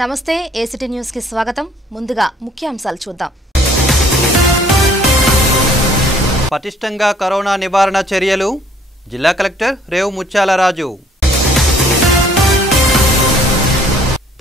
నమస్తే ఏసిటీ న్యూస్కి స్వాగతం. ముందుగా ముఖ్యాంశాలు చూద్దాం. పటిష్టంగా కరోనా నివారణ చర్యలు? జిల్లా కలెక్టర్ రేవు ముత్యాలరాజు.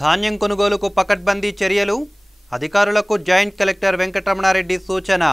ధాన్యం కొనుగోలుకు పకడ్బందీ చర్యలు? అధికారులకు జాయింట్ కలెక్టర్ వెంకటరమణారెడ్డి సూచన.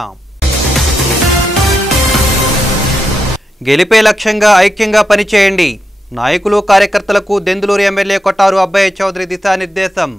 గెలిపే లక్ష్యంగా ఐక్యంగా పనిచేయండి. నాయకులు కార్యకర్తలకు దెందులూరు ఎమ్మెల్యే కొట్టారు అబ్బాయి చౌదరి దిశానిర్దేశం.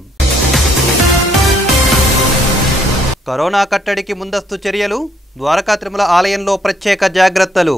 కరోనా కట్టడికి ముందస్తు చర్యలు ద్వారకా తిరుమల ఆలయంలో ప్రత్యేక జాగ్రత్తలు.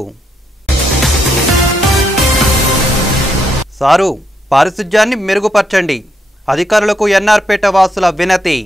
సారు పారిశుధ్యాన్ని మెరుగుపరచండి. అధికారులకు ఎన్ఆర్పేట వాసుల వినతి.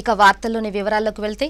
ఇక వార్తల్లోని వివరాల్లోకి వెళ్తే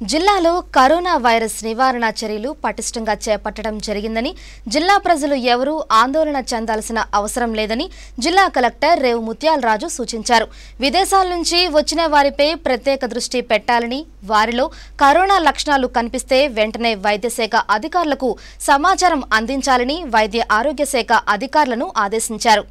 జిల్లాలో కరోనా వైరస్ నివారణ చర్యలు పటిష్టంగా చేపట్టడం జరిగిందని జిల్లా ప్రజలు ఎవరూ ఆందోళన చెందాల్సిన అవసరం లేదని జిల్లా కలెక్టర్ రేవు ముత్యాలరాజు సూచించారు. విదేశాల నుంచి వచ్చిన వారిపై ప్రత్యేక దృష్టి పెట్టాలని వారిలో కరోనా లక్షణాలు కనిపిస్తే వెంటనే వైద్య శాఖ అధికారులకు సమాచారం అందించాలని వైద్య ఆరోగ్య శాఖ అధికారులను ఆదేశించారు.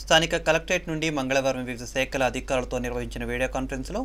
స్థానిక కలెక్టరేట్ నుండి మంగళవారం వివిధ శాఖల అధికారులతో నిర్వహించిన వీడియో కాన్ఫరెన్స్లో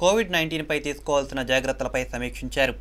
కోవిడ్ నైన్టీన్పై తీసుకోవాల్సిన జాగ్రత్తలపై సమీక్షించారు.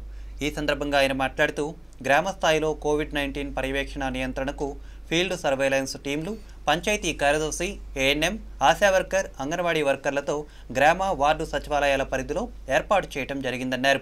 ఈ సందర్భంగా ఆయన మాట్లాడుతూ గ్రామ స్థాయిలో కోవిడ్ నైన్టీన్ పర్యవేక్షణ నియంత్రణకు ఫీల్డ్ సర్వేలెన్స్ టీంలు పంచాయతీ కార్యదర్శి ఏఎన్ఎం ఆశా వర్కర్ అంగన్వాడీ వర్కర్లతో గ్రామ వార్డు సచివాలయాల పరిధిలో ఏర్పాటు చేయడం జరిగిందన్నారు.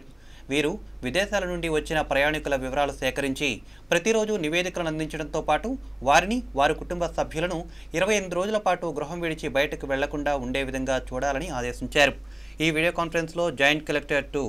వీరు విదేశాల నుండి వచ్చిన ప్రయాణికుల వివరాలు సేకరించి ప్రతిరోజు నివేదికలను అందించడంతో పాటు వారిని వారి కుటుంబ సభ్యులను ఇరవై ఎనిమిది రోజుల పాటు గృహం విడిచి బయటకు వెళ్ళకుండా ఉండే విధంగా చూడాలని ఆదేశించారు. ఈ వీడియో కాన్ఫరెన్స్లో joint collector two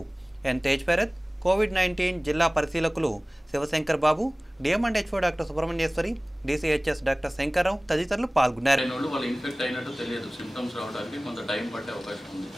N. Tej Bharat covid nineteen జిల్లా పరిశీలకులు Shivashankar Babu DMHO doctor Subrahmanyeswari DCHS doctor Shankarrao తదితరులు పాల్గొన్నారు. వాళ్ళు వాళ్ళు ఇన్ఫెక్ట్ అయినట్టు తెలియదు. సిమ్టమ్స్ రావడానికి కొంత టైం పట్టే అవకాశం ఉంది.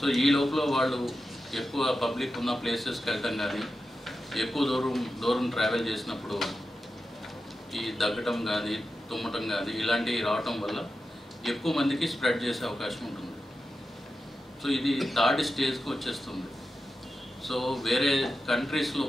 సో ఈ లోపల వాళ్ళు ఎక్కువ పబ్లిక్ ఉన్న ప్లేసెస్కి వెళ్ళటం కానీ ఎక్కువ దూరం దూరం ట్రావెల్ చేసినప్పుడు ఈ దగ్గటం కానీ తుమ్మటం కానీ ఇలాంటివి రావటం వల్ల ఎక్కువ మందికి స్ప్రెడ్ చేసే అవకాశం ఉంటుంది. సో ఇది థర్డ్ స్టేజ్కి వచ్చేస్తుంది. సో వేరే కంట్రీస్లో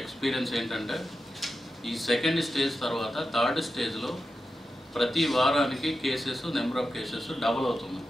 ఎక్స్పీరియన్స్ ఏంటంటే ఈ సెకండ్ స్టేజ్ తర్వాత థర్డ్ స్టేజ్లో ప్రతి వారానికి cases number of cases double అవుతుంది.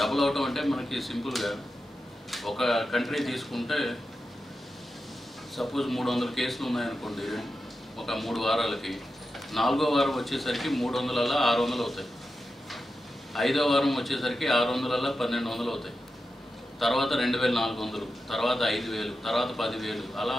డబుల్ అవటం అంటే మనకి సింపుల్గా ఒక కంట్రీ తీసుకుంటే సపోజ్ మూడు వందల కేసులు ఉన్నాయనుకోండి ఒక మూడు వారాలకి. నాలుగో వారం వచ్చేసరికి మూడు వందలల్లా ఆరు వందలు అవుతాయి. ఐదో వారం వచ్చేసరికి ఆరు వందలల్లా పన్నెండు వందలు అవుతాయి. తర్వాత రెండు వేల నాలుగు వందలు తర్వాత ఐదు వేలు తర్వాత పదివేలు అలా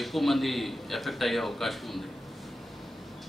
ఎక్కువ మంది ఎఫెక్ట్ అయ్యే అవకాశం ఉంది.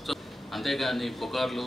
సో అంతేగాని పుకార్లు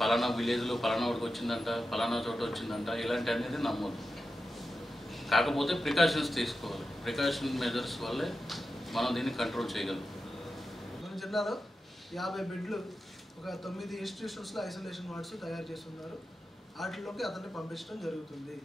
పలానా విలేజ్లో పలానా ఒకటి వచ్చిందంట పలానా చోట వచ్చిందంట ఇలాంటి అనేది నమ్మదు కాకపోతే ప్రికాషన్స్ తీసుకోవాలి. ప్రికాషన్ మెజర్స్ వల్లే మనం దీన్ని కంట్రోల్ చేయగలం జిల్లాలో యాభై బెడ్లు ఒక తొమ్మిది ఇన్స్టిట్యూషన్స్లో ఐసోలేషన్ వార్డ్స్ తయారు చేస్తున్నారు. వాటిలోకి అతన్ని పంపించడం జరుగుతుంది.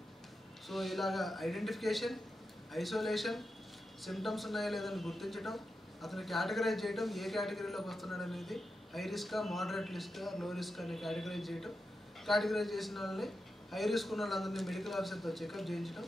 సో ఇలాగా ఐడెంటిఫికేషన్ ఐసోలేషన్ సిమ్టమ్స్ ఉన్నాయా లేదని గుర్తించడం అతను కేటగరైజ్ చేయడం ఏ కేటగిరీలోకి వస్తున్నాడు అనేది హై రిస్కా మోడరేట్ రిస్కా లో రిస్క్ అని కేటగరైజ్ చేయడం కేటగరైజ్ చేసిన వాళ్ళని హై రిస్క్ ఉన్న వాళ్ళందరినీ మెడికల్ ఆఫీసర్తో చెకప్ చేయించడం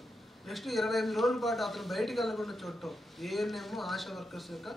నెక్స్ట్ ఇరవై ఎనిమిది రోజుల పాటు అతను బయటికి వెళ్ళకుండా చూడటం. ఏఎన్ఎం ఆశా వర్కర్స్ యొక్క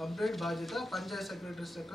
కంప్లీట్ బాధ్యత పంచాయత్ సెక్రటరీస్ యొక్క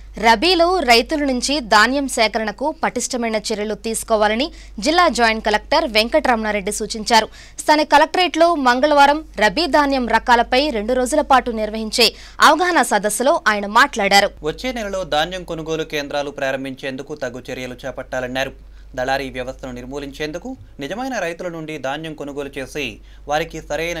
రబీలో రైతుల నుంచి ధాన్యం సేకరణకు పటిష్టమైన చర్యలు తీసుకోవాలని జిల్లా జాయింట్ కలెక్టర్ వెంకటరమణారెడ్డి సూచించారు. స్థానిక కలెక్టరేట్లో మంగళవారం రబీ ధాన్యం రకాలపై రెండు రోజుల పాటు నిర్వహించే అవగాహన సదస్సులో ఆయన మాట్లాడారు. వచ్చే నెలలో ధాన్యం కొనుగోలు కేంద్రాలు ప్రారంభించేందుకు తగు చర్యలు చేపట్టాలన్నారు. దళారీ వ్యవస్థను నిర్మూలించేందుకు నిజమైన రైతుల నుండి ధాన్యం కొనుగోలు చేసి వారికి సరైన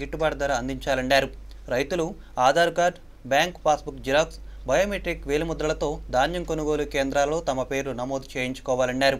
గిట్టుబాటు ధర అందించాలన్నారు. రైతులు Aadhaar card bank passbook xerox biometric వేలిముద్రలతో ధాన్యం కొనుగోలు కేంద్రాల్లో తమ పేరు నమోదు చేయించుకోవాలన్నారు.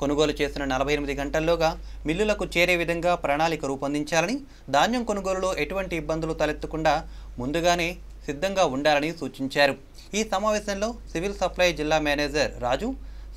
కొనుగోలు చేసిన నలభై ఎనిమిది గంటల్లోగా మిల్లులకు చేరే విధంగా ప్రణాళిక రూపొందించాలని ధాన్యం కొనుగోలులో ఎటువంటి ఇబ్బందులు తలెత్తకుండా ముందుగానే సిద్ధంగా ఉండాలని సూచించారు. ఈ సమావేశంలో సివిల్ సప్లై జిల్లా మేనేజర్ రాజు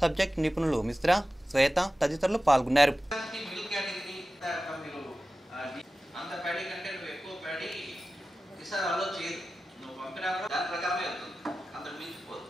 సబ్జెక్ట్ నిపుణులు మిశ్రా శ్వేత తదితరులు పాల్గొన్నారు. మిల్క్ అంత కంటే నువ్వు ఎక్కువ ఈసారి అలో చేయదు నువ్వు పంపినా కూడా అంత మించిపోదు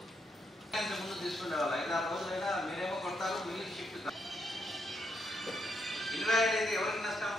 ముందు మీరేమో మిల్క్ ఎవరికి నష్టం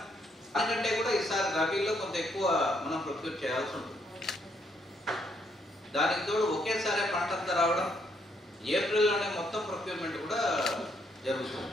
దానికంటే కూడా ఈసారి రబీలో కొంత ఎక్కువ మనం ప్రొక్యూర్ చేయాల్సి ఉంటుంది దానికి తోడు ఒకేసారి పంట అంతా రావడం ఏప్రిల్లోనే మొత్తం ప్రొక్యూర్మెంట్ కూడా జరుగుతుంది.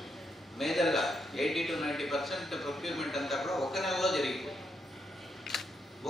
మేజర్గా eighty to ninety percent procurement అంతా కూడా ఒక నెలలో జరిగిపోతుంది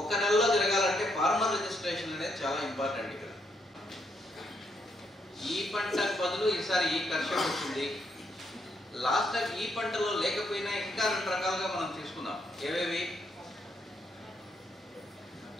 ఒక నెలలో జరగాలంటే ఫార్మర్ రిజిస్ట్రేషన్ అనేది చాలా ఇంపార్టెంట్ ఇక్కడ. ఈ పంటకు బదులు ఈసారి ఈ కర్షం వచ్చింది. లాస్ట్ టైం ఈ పంటలో లేకపోయినా ఇంకా రెండు రకాలుగా మనం తీసుకుందాం ఏవే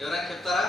ఎవరైనా చెప్తారా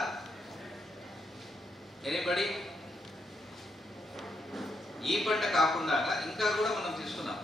ఎనీబడి ఈ పంట కాకుండా ఇంకా కూడా మనం తీసుకున్నాం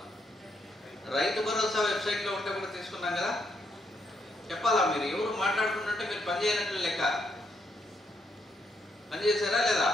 రైతు భరోసా వెబ్సైట్లో ఉంటే కూడా తీసుకున్నాం కదా చెప్పాలా మీరు ఎవరు మాట్లాడుకుంటుంటే మీరు పని చేయనట్లు లెక్క పని చేశారా లేదా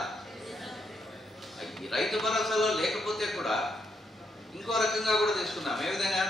ఈ రైతు భరోసాలో లేకపోతే కూడా ఇంకో రకంగా కూడా తీసుకున్నాం ఏ విధంగా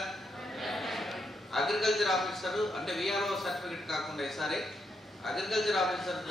అగ్రికల్చర్ ఆఫీసర్ అంటే విఆర్ఓ సర్టిఫికెట్ కాకుండా ఈసారి అగ్రికల్చర్ ఆఫీసర్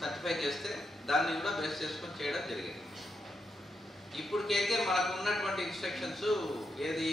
సర్టిఫై చేస్తే దాన్ని కూడా బేస్ చేసుకొని చేయడం జరిగింది ఇప్పటికైతే మనకు ఉన్నటువంటి ఇన్స్ట్రక్షన్స్ ఏది?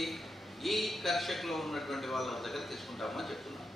ఈ కర్షక్లో ఉన్నటువంటి వాళ్ళ దగ్గర తీసుకుంటామని చెప్తున్నాం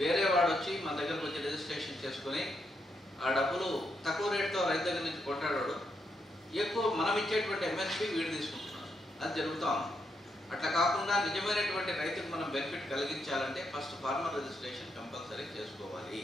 వేరే వాడు వచ్చి మన దగ్గరకు వచ్చి రిజిస్ట్రేషన్ చేసుకొని ఆ డబ్బులు తక్కువ రేట్తో రైతు దగ్గర నుంచి కొట్టాడు ఎక్కువ మనం ఇచ్చేటువంటి ఎంఎస్పి వీడు తీసుకుంటున్నాడు. అది జరుగుతూ ఉంది. అట్లా కాకుండా నిజమైనటువంటి రైతుకు మనం బెనిఫిట్ కలిగించాలంటే ఫస్ట్ ఫార్మర్ రిజిస్ట్రేషన్ కంపల్సరీ చేసుకోవాలి.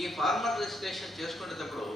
ఈ ఫార్మర్ రిజిస్ట్రేషన్ చేసుకునేటప్పుడు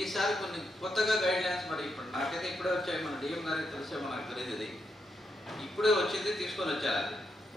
ఈసారి కొన్ని కొత్తగా గైడ్ లైన్స్ మరి ఇప్పుడు నాకైతే ఇప్పుడే వచ్చాయి. మన డిఎం గారికి తెలిసే మనకు తెలియదు ఇప్పుడే వచ్చింది తీసుకొని వచ్చారు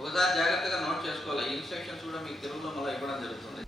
ఒకసారి జాగ్రత్తగా నోట్ చేసుకోవాలి. ఇన్స్ట్రక్షన్స్ కూడా మీకు తెలుగులో మళ్ళీ ఇవ్వడం జరుగుతుంది.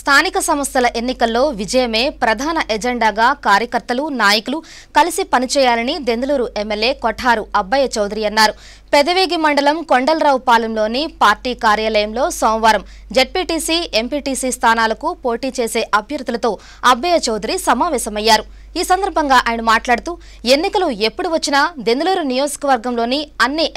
స్థానిక సంస్థల ఎన్నికల్లో విజయమే ప్రధాన ఎజెండాగా కార్యకర్తలు నాయకులు కలిసి పనిచేయాలని దెందులూరు ఎమ్మెల్యే కొఠారు అబ్బయ్య చౌదరి అన్నారు. పెదవేగి మండలం కొండలరావుపాలెంలోని పార్టీ కార్యాలయంలో సోమవారం జెడ్పీటీసీ ఎంపీటీసీ స్థానాలకు పోటీ చేసే అభ్యర్థులతో అబ్బయ్య చౌదరి సమావేశమయ్యారు. ఈ సందర్భంగా ఆయన మాట్లాడుతూ ఎన్నికలు ఎప్పుడు వచ్చినా దెందులూరు నియోజకవర్గంలోని అన్ని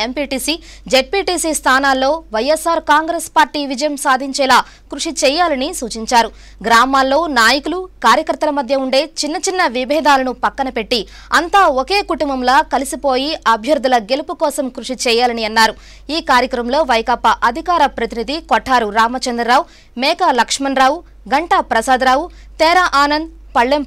ఎంపీటీసీ జెడ్పీటీసీ స్థానాల్లో వైఎస్ఆర్ కాంగ్రెస్ పార్టీ విజయం సాధించేలా కృషి చేయాలని సూచించారు. గ్రామాల్లో నాయకులు కార్యకర్తల మధ్య ఉండే చిన్న చిన్న విభేదాలను పక్కన పెట్టి అంతా ఒకే కుటుంబంలా కలిసిపోయి అభ్యర్థుల గెలుపు కోసం కృషి చేయాలని అన్నారు. ఈ కార్యక్రమంలో వైకాపా అధికార ప్రతినిధి కొఠారు రామచంద్రరావు మేకా లక్ష్మణరావు గంటా ప్రసాదరావు తేరా ఆనంద్ పళ్ళెం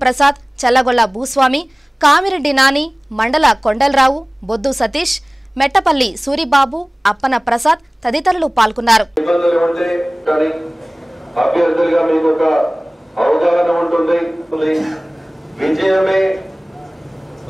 ప్రసాద్ చల్లగొల్ల భూస్వామి కామిరెడ్డి నాని మండల కొండలరావు బొద్దు సతీష్ మెట్టపల్లి సూరిబాబు అప్పన ప్రసాద్ తదితరులు పాల్గొన్నారు. అభ్యర్థులుగా మీకు ఒక అవగాహన ఉంటుంది. విజయమే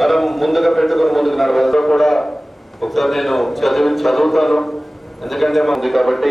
మనం ముందుగా పెట్టుకుని ముందుకు నడవలతో కూడా ఒకసారి నేను చదివి చదువుతాను. ఎందుకంటే మంది కాబట్టి.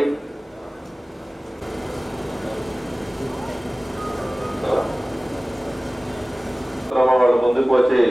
వాళ్ళు ముందుకు వచ్చి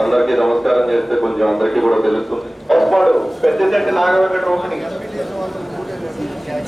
అందరికి నమస్కారం చేస్తే కొంచెం అందరికీ కూడా తెలుస్తుంది. పెద్ద పెద్దశెట్టి నాగవెంకట రోహిణి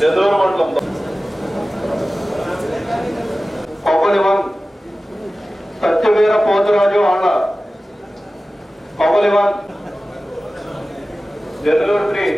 చంద్రూరు మండలం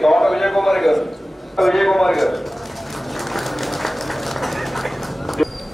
తోట విజయకుమారి గారు. విజయకుమారి గారు.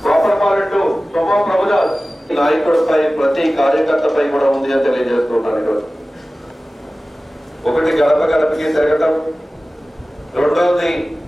కోపలపాలెట్టు శోభా ప్రభుదాస్ నాయకుడిపై ప్రతి కార్యకర్తపై కూడా ఉంది అని తెలియజేస్తున్నాను ఈరోజు ఒకటి గడప గడపకి తిరగటం. రెండవది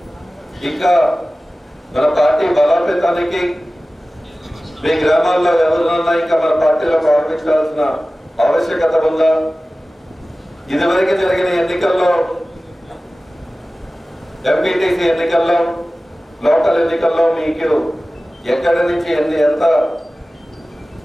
ఇంకా మన పార్టీ బలోపేతానికి మీ గ్రామాల్లో ఎవరున్నా ఇంకా మన పార్టీలో ప్రారంభించాల్సిన ఆవశ్యకత ఉందా? ఇదివరకు జరిగిన ఎన్నికల్లో ఎంపీటీసీ ఎన్నికల్లో లోకల్ ఎన్నికల్లో మీకు ఎక్కడి నుంచి ఎన్ని ఎంత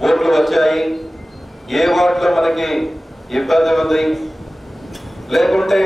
ఓట్లు వచ్చాయి ఏ వార్డులో మనకి ఇబ్బంది ఉంది? లేకుంటే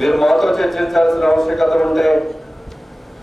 మీరు మాతో చర్చించాల్సిన ఆవశ్యకత ఉంటే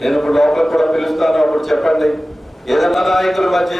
నేను ఇప్పుడు లోపల కూడా పిలుస్తాను అప్పుడు చెప్పండి. ఏదన్నా నాయకుల మధ్య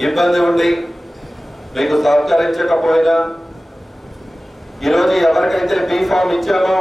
ఇబ్బంది ఉండి మీకు సహకరించకపోయినా ఈరోజు ఎవరికైతే బీ ఫామ్ ఇచ్చామో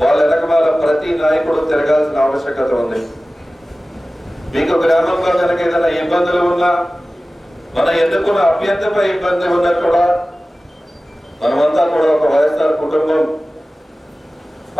వాళ్ళ వెనకమాల ప్రతి నాయకుడు తిరగాల్సిన ఆవశ్యకత ఉంది. మీకు గ్రామంలో కనుక ఏదైనా ఇబ్బందులు ఉన్నా మన ఎన్నుకున్న అభ్యర్థిపై ఇబ్బంది ఉన్నా కూడా మనమంతా కూడా ఒక వైఎస్ఆర్ కుటుంబం.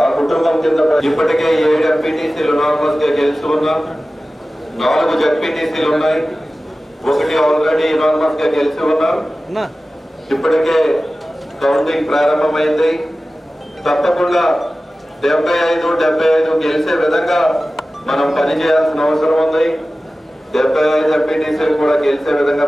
ఆ కుటుంబం కింద ఇప్పటికే ఏడు ఎంపీటీసీలు నార్మల్స్గా గెలిచి ఉన్నాం నాలుగు జడ్పీటీసీలు ఉన్నాయి. ఒకటి ఆల్రెడీ నార్మల్స్గా గెలిచి ఉన్నాం ఇప్పటికే కౌంటింగ్ ప్రారంభమైంది. తప్పకుండా డెబ్బై ఐదు డెబ్బై ఐదు గెలిచే విధంగా మనం పని చేయాల్సిన అవసరం ఉంది. డెబ్బై ఐదు ఎంపీటీసీలు కూడా గెలిచే విధంగా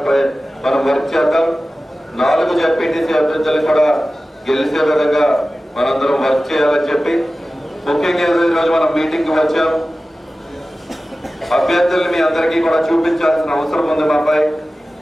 మనం వర్క్ చేద్దాం. నాలుగు ఎంపీటీసీ అభ్యర్థులు కూడా గెలిచే విధంగా మనందరం వర్క్ చేయాలని చెప్పి ముఖ్యంగా ఈరోజు మనం మీటింగ్కి వచ్చాం. అభ్యర్థుల్ని మీ అందరికీ కూడా చూపించాల్సిన అవసరం ఉంది మాపై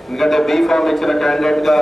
ఎందుకంటే బీ ఫామ్ ఇచ్చిన క్యాండిడేట్గా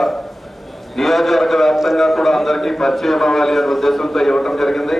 నియోజకవర్గ వ్యాప్తంగా కూడా అందరికీ పరిచయం అవ్వాలి అనే ఉద్దేశంతో ఇవ్వటం జరిగింది.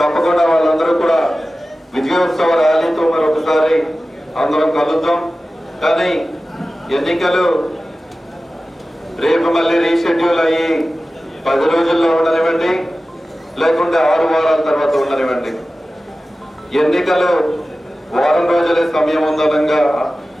తప్పకుండా వాళ్ళందరూ కూడా విజయోత్సవ ర్యాలీతో మరొకసారి అందరం కలుద్దాం. కానీ ఎన్నికలు రేపు మళ్ళీ రీషెడ్యూల్ అయ్యి పది రోజుల్లో ఉండనివ్వండి లేకుంటే ఆరు వారాల తర్వాత ఉండనివ్వండి. ఎన్నికలు వారం రోజులే సమయం ఉందనంగా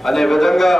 అనే విధంగా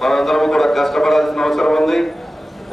మనందరం కూడా కష్టపడాల్సిన అవసరం ఉంది.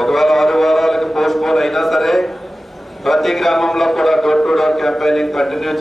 ఒకవేళ ఆరు వారాలకు పోస్ట్ పోన్ అయినా సరే ప్రతి గ్రామంలో కూడా క్యాంపెయినింగ్ కంటిన్యూ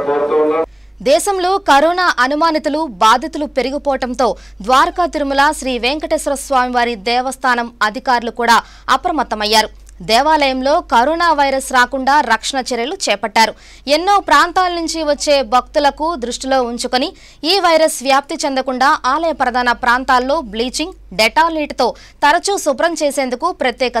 కోరుతూ ఉన్నాం దేశంలో కరోనా అనుమానితులు బాధితులు పెరిగిపోవడంతో ద్వారకా తిరుమల శ్రీ వెంకటేశ్వర స్వామివారి దేవస్థానం అధికారులు కూడా అప్రమత్తమయ్యారు. దేవాలయంలో కరోనా వైరస్ రాకుండా రక్షణ చర్యలు చేపట్టారు. ఎన్నో ప్రాంతాల నుంచి వచ్చే భక్తులకు దృష్టిలో ఉంచుకొని ఈ వైరస్ వ్యాప్తి చెందకుండా ఆలయ ప్రధాన ప్రాంతాల్లో బ్లీచింగ్ డెటాల్ నీటితో తరచూ శుభ్రం చేసేందుకు ప్రత్యేక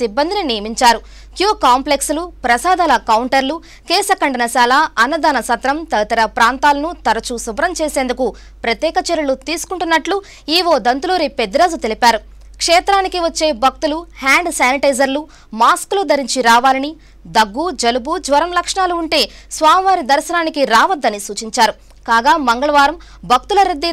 సిబ్బందిని నియమించారు. క్యూ కాంప్లెక్స్లు ప్రసాదాల కౌంటర్లు కేశఖండనశాల అన్నదాన సత్రం తదితర ప్రాంతాలను తరచూ శుభ్రం చేసేందుకు ప్రత్యేక చర్యలు తీసుకుంటున్నట్లు ఈవో దంతులూరి పెద్దిరాజు తెలిపారు. క్షేత్రానికి వచ్చే భక్తులు హ్యాండ్ శానిటైజర్లు మాస్కులు ధరించి రావాలని దగ్గు జలుబు జ్వరం లక్షణాలు ఉంటే స్వామివారి దర్శనానికి రావద్దని సూచించారు. కాగా మంగళవారం భక్తుల రద్దీ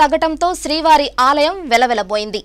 తగ్గటంతో శ్రీవారి ఆలయం వెలవెలబోయింది.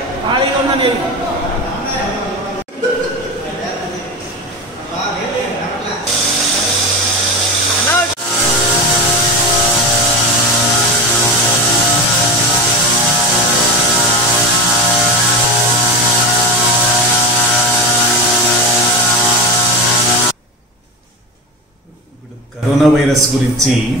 కరోనా గురించి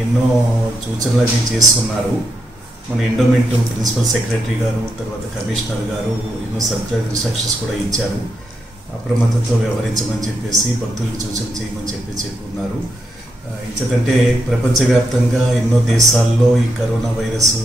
ఎన్నో సూచనలు అవి చేస్తున్నారు. మన ఎండోమెంట్ ప్రిన్సిపల్ సెక్రటరీ గారు తర్వాత కమిషనర్ గారు ఎన్నో సర్క్యులర్ ఇన్స్ట్రక్షన్స్ కూడా ఇచ్చారు. అప్రమత్తతో వ్యవహరించమని చెప్పేసి భక్తులకు సూచన చేయమని చెప్పి చెప్పున్నారు. ఉన్నారు ప్రపంచవ్యాప్తంగా ఎన్నో దేశాల్లో ఈ కరోనా వైరస్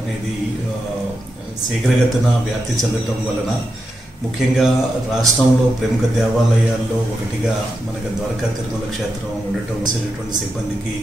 అనేది శీఘ్రగతన వ్యాప్తి చెందటం వలన ముఖ్యంగా రాష్ట్రంలో ప్రముఖ దేవాలయాల్లో ఒకటిగా మనకు ద్వారకా తిరుమల క్షేత్రం ఉండటం వచ్చినటువంటి సిబ్బందికి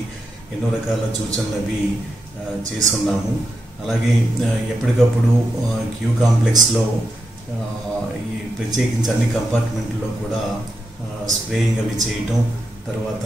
ఎన్నో రకాల సూచనలు అవి చేస్తున్నాము. అలాగే ఎప్పటికప్పుడు క్యూ కాంప్లెక్స్లో ఈ ప్రత్యేకించి అన్ని కంపార్ట్మెంట్లో కూడా స్ప్రేయింగ్ అవి చేయటం తర్వాత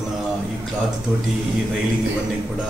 ఈ క్లాత్ తోటి ఈ రైలింగ్ ఇవన్నీ కూడా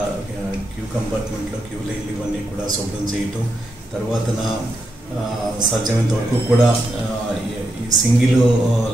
క్యూ కంపార్ట్మెంట్లో క్యూ లైన్లు ఇవన్నీ కూడా శుభ్రం చేయటం తర్వాత సాధ్యమైనంత వరకు కూడా ఈ- సింగిల్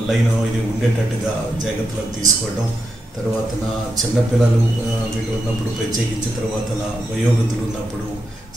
లైన్ ఇది ఉండేటట్టుగా జాగ్రత్తలు తీసుకోవడం తర్వాత చిన్నపిల్లలు వీళ్ళు ఉన్నప్పుడు ప్రత్యేకించి తర్వాత వయోవృద్ధులు ఉన్నప్పుడు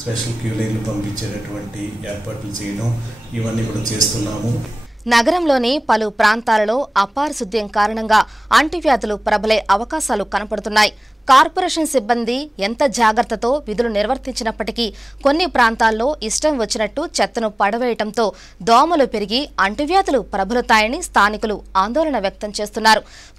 స్పెషల్ క్యూ లైన్లు పంపించేటటువంటి ఏర్పాట్లు చేయడం ఇవన్నీ కూడా చేస్తున్నాము. నగరంలోని పలు ప్రాంతాలలో అపారశుద్ధ్యం కారణంగా అంటువ్యాధులు ప్రబలే అవకాశాలు కనపడుతున్నాయి. కార్పొరేషన్ సిబ్బంది ఎంత జాగ్రత్తతో విధులు నిర్వర్తించినప్పటికీ కొన్ని ప్రాంతాల్లో ఇష్టం వచ్చినట్టు చెత్తను పడవేయటంతో దోమలు పెరిగి అంటువ్యాధులు ప్రబలుతాయని స్థానికులు ఆందోళన వ్యక్తం చేస్తున్నారు.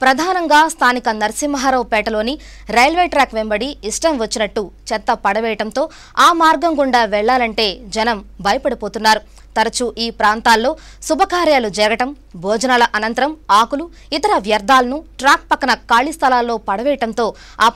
ప్రధానంగా స్థానిక నరసింహారావుపేటలోని రైల్వే ట్రాక్ వెంబడి ఇష్టం వచ్చినట్టు చెత్త పడవేయటంతో ఆ మార్గం గుండా వెళ్ళాలంటే జనం భయపడిపోతున్నారు. తరచూ ఈ ప్రాంతాల్లో శుభకార్యాలు జరగటం భోజనాల అనంతరం ఆకులు ఇతర వ్యర్థాలను ట్రాక్ పక్కన ఖాళీ స్థలాల్లో పడవేయటంతో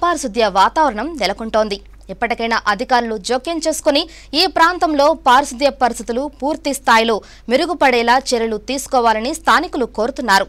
అపారిశుద్ధ్య వాతావరణం నెలకొంటోంది. ఇప్పటికైనా అధికారులు జోక్యం చేసుకుని ఈ ప్రాంతంలో పారిశుద్ధ్య పరిస్థితులు పూర్తి స్థాయిలో మెరుగుపడేలా చర్యలు తీసుకోవాలని స్థానికులు కోరుతున్నారు.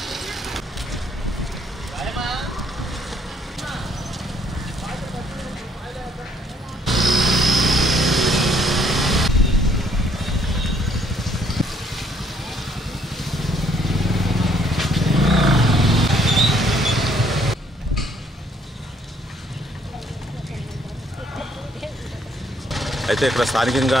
అయితే ఇక్కడ స్థానికంగా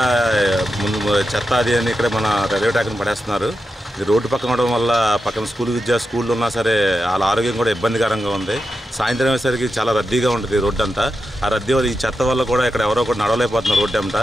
ముందు చెత్త అది అని ఇక్కడ మన రైల్వే ట్రాక్ని పడేస్తున్నారు. ఇది రోడ్డు పక్కన ఉండడం వల్ల పక్కన స్కూల్ విద్య స్కూళ్ళు ఉన్నా సరే వాళ్ళ ఆరోగ్యం కూడా ఇబ్బందికరంగా ఉంది. సాయంత్రం అయ్యేసరికి చాలా రద్దీగా ఉంటుంది రోడ్డు అంతా. ఆ రద్దీ ఈ చెత్త వల్ల కూడా ఇక్కడ ఎవరో కూడా నడవలేకపోతున్నారు రోడ్డు అంతా.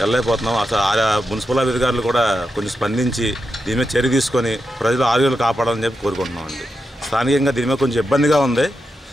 వెళ్ళలేకపోతున్నాం. అసలు ఆ మున్సిపల్ అధికారులు కూడా కొంచెం స్పందించి దీని మీద చర్య తీసుకొని ప్రజల ఆరోగ్యాలు కాపాడాలని చెప్పి కోరుకుంటున్నాం అండి స్థానికంగా దీని మీద కొంచెం ఇబ్బందిగా ఉంది.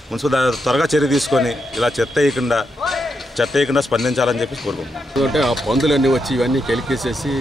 మున్సిపల్ త్వరగా చర్య తీసుకొని ఇలా చెత్త వేయకుండా చెత్త స్పందించాలని చెప్పి కోరుకుంటున్నాం. ఎందుకంటే ఆ పందులన్నీ వచ్చి ఇవన్నీ కెలికేసేసి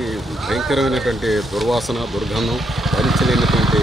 భయంకరమైనటువంటి దుర్వాసన దుర్గంధం భరించలేనటువంటి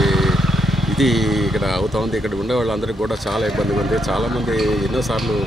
ఇది ఇక్కడ అవుతా ఉంది. ఇక్కడ ఉండే వాళ్ళందరికీ కూడా చాలా ఇబ్బందిగా ఉంది. చాలామంది ఎన్నోసార్లు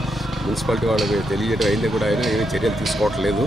మున్సిపాలిటీ వాళ్ళకి తెలియడం అయింది కూడా అయినా ఏమీ చర్యలు తీసుకోవట్లేదు.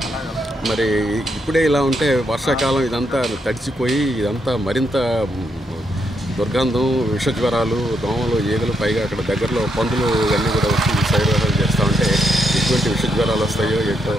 మరి ఇప్పుడే ఇలా ఉంటే వర్షాకాలం ఇదంతా తడిచిపోయి ఇదంతా మరింత దుర్గంధం విష జ్వరాలు దోమలు ఈగలు పైగా అక్కడ దగ్గరలో పందులు ఇవన్నీ కూడా వచ్చి సైడ్ చేస్తూ ఉంటే ఎటువంటి విష జ్వరాలు వస్తాయో ఏంటో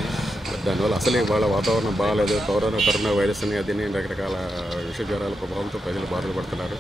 దానివల్ల అసలే వాళ్ళ వాతావరణం బాగాలేదు. కరోనా కరోనా వైరస్ అని అదని రకరకాల విష జ్వరాల ప్రభావంతో ప్రజలు బాధలు పడుతున్నారు.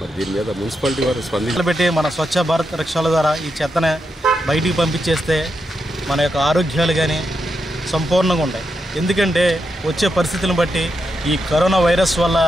మరి దీని మీద మున్సిపాలిటీ వారు స్పందించబెట్టి పెట్టి మన స్వచ్ఛ భారత్ రిక్షాల ద్వారా ఈ చెత్తని బయటికి పంపించేస్తే మన యొక్క ఆరోగ్యాలు కానీ సంపూర్ణంగా ఉంటాయి. ఎందుకంటే వచ్చే పరిస్థితులను బట్టి ఈ కరోనా వైరస్ వల్ల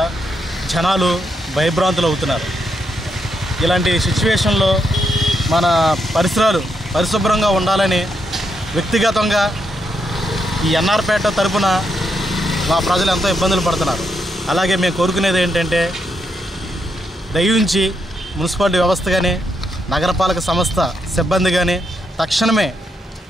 జనాలు భయభ్రాంతులు అవుతున్నారు. ఇలాంటి సిచ్యువేషన్లో మన పరిసరాలు పరిశుభ్రంగా ఉండాలని వ్యక్తిగతంగా ఈ ఎన్ఆర్పేట తరపున మా ప్రజలు ఎంతో ఇబ్బందులు పడుతున్నారు. అలాగే మేము కోరుకునేది ఏంటంటే దయించి మున్సిపాలిటీ వ్యవస్థ కానీ నగరపాలక సంస్థ సిబ్బంది కానీ తక్షణమే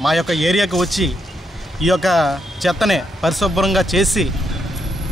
మా యొక్క ఏరియాకు వచ్చి ఈ యొక్క చెత్తని పరిశుభ్రంగా చేసి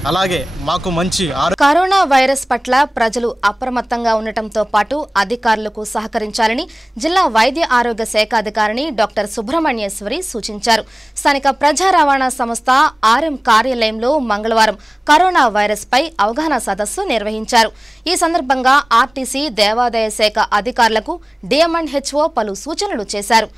అలాగే మాకు మంచి కరోనా వైరస్ పట్ల ప్రజలు అప్రమత్తంగా ఉండటంతో పాటు అధికారులకు సహకరించాలని జిల్లా వైద్య ఆరోగ్య శాఖ అధికారిని డాక్టర్ సుబ్రహ్మణ్యేశ్వరి సూచించారు. స్థానిక ప్రజా రవాణా సంస్థ ఆర్ఎం కార్యాలయంలో మంగళవారం కరోనా వైరస్ పై అవగాహన సదస్సు నిర్వహించారు. ఈ సందర్భంగా ఆర్టీసీ దేవాదాయ శాఖ అధికారులకు డిఎంఎన్హెచ్ఓ పలు సూచనలు చేశారు.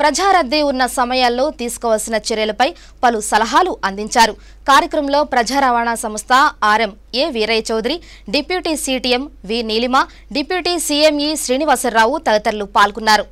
ప్రజారద్దీ ఉన్న సమయాల్లో తీసుకోవాల్సిన చర్యలపై పలు సలహాలు అందించారు. కార్యక్రమంలో ప్రజా రవాణా సంస్థ RM A Veeraiah Chowdary deputy CTM V Neelima deputy CME Srinivasarao తదితరులు పాల్గొన్నారు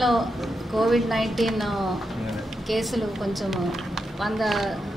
లో కోవిడ్ నైన్టీన్ కేసులు కొంచెం వంద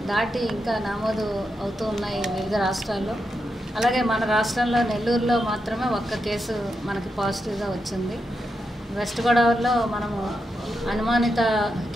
దాటి ఇంకా నమోదు అవుతూ ఉన్నాయి వివిధ రాష్ట్రాల్లో. అలాగే మన రాష్ట్రంలో నెల్లూరులో మాత్రమే ఒక్క కేసు మనకి పాజిటివ్గా వచ్చింది. వెస్ట్ గోదావరిలో మనము అనుమానిత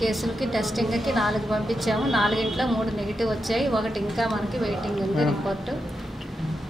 కేసులకి టెస్టింగ్కి నాలుగు పంపించాము. నాలుగింట్లో మూడు నెగిటివ్ వచ్చాయి. ఒకటి ఇంకా మనకి వెయిటింగ్ ఉంది రిపోర్టు.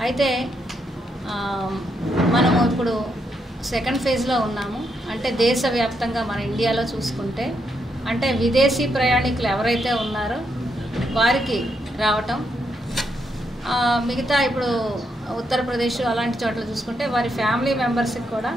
అయితే మనము ఇప్పుడు సెకండ్ ఫేజ్లో ఉన్నాము. అంటే దేశవ్యాప్తంగా మన ఇండియాలో చూసుకుంటే అంటే విదేశీ ప్రయాణికులు ఎవరైతే ఉన్నారో వారికి రావటం మిగతా ఇప్పుడు ఉత్తరప్రదేశ్ అలాంటి చోట్ల చూసుకుంటే వారి ఫ్యామిలీ మెంబర్స్కి కూడా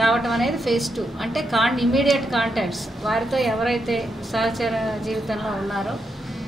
రావటం అనేది ఫేజ్ టూ. అంటే కాన్ ఇమీడియట్ కాంటాక్ట్స్ వారితో ఎవరైతే సహచర జీవితంలో ఉన్నారో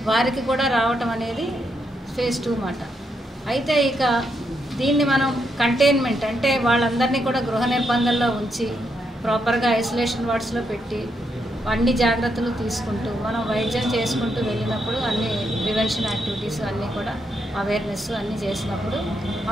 వారికి కూడా రావటం అనేది ఫేజ్ టూ మాట. అయితే ఇక దీన్ని మనం కంటైన్మెంట్ అంటే వాళ్ళందరినీ కూడా గృహ నిర్బంధంలో ఉంచి ప్రాపర్గా ఐసోలేషన్ వార్డ్స్లో పెట్టి అన్ని జాగ్రత్తలు తీసుకుంటూ మనం వైద్యం చేసుకుంటూ వెళ్ళినప్పుడు అన్ని ప్రివెన్షన్ యాక్టివిటీస్ అన్నీ కూడా అవేర్నెస్ అన్నీ చేసినప్పుడు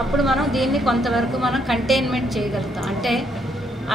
అప్పుడు మనం దీన్ని కొంతవరకు మనం కంటైన్మెంట్ చేయగలుగుతాం. అంటే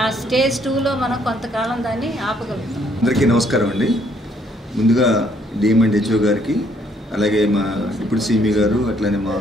ఆ స్టేజ్ టూలో మనం కొంతకాలం దాన్ని ఆపగలుగుతాం. అందరికీ నమస్కారం అండి. ముందుగా డిఎంఎండ్ హెచ్ఓ గారికి అలాగే మా ఇప్పుడు సిమి గారు అట్లానే మా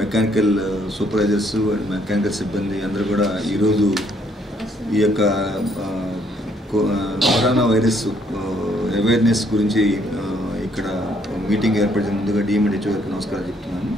మెకానికల్ సూపర్వైజర్స్ అండ్ మెకానికల్ సిబ్బంది అందరూ కూడా ఈరోజు ఈ యొక్క కరోనా వైరస్ అవేర్నెస్ గురించి ఇక్కడ మీటింగ్ ఏర్పడిన ముందుగా డిఎంఎండ్ గారికి నమస్కారం చెప్తున్నాను.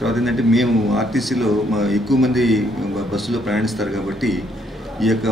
తర్వాత ఏంటంటే మేము ఆర్టీసీలో మా ఎక్కువ మంది బస్సులో ప్రయాణిస్తారు కాబట్టి ఈ యొక్క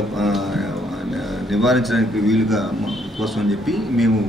నివారించడానికి వీలుగా కోసం అని చెప్పి మేము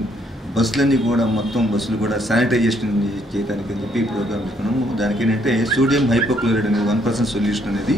బస్సులన్నీ కూడా మొత్తం బస్సులు కూడా శానిటైజేషన్ చేయడానికి అని చెప్పి ప్రోగ్రామ్ తీసుకున్నాము దానికి ఏంటంటే సోడియం హైపోక్లోరైడ్ అనేది వన్ పర్సెంట్ సొల్యూషన్ అనేది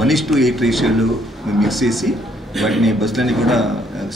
వన్ ఇస్ టు ఎయిట్ రేషియోలో మిక్స్ చేసి వాటిని బస్సులన్నీ కూడా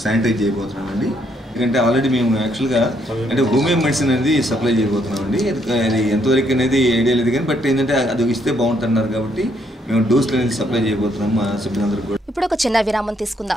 శానిటైజ్ చేయబోతున్నామండి. ఎందుకంటే ఆల్రెడీ మేము యాక్చువల్గా అంటే హోమియో మెడిసిన్ అనేది సప్లై చేయబోతున్నామండి. అది అది ఎంతవరకు అనేది ఐడియా లేదు కానీ బట్ ఏంటంటే అది ఇస్తే బాగుంటున్నారు కాబట్టి మేము డోస్లు అనేది సప్లై చేయబోతున్నాం మా సిబ్బంది కూడా. ఇప్పుడు ఒక చిన్న విరామం తీసుకుందాం.